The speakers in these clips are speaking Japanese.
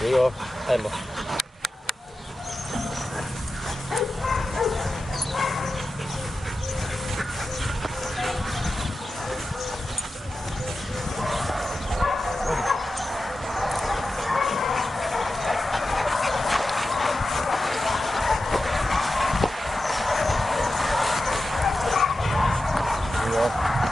诶呦太猛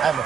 Vamos.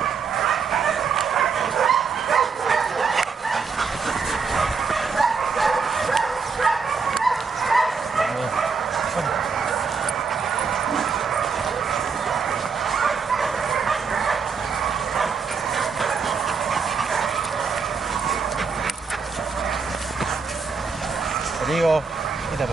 Rodrigo, ¿qué te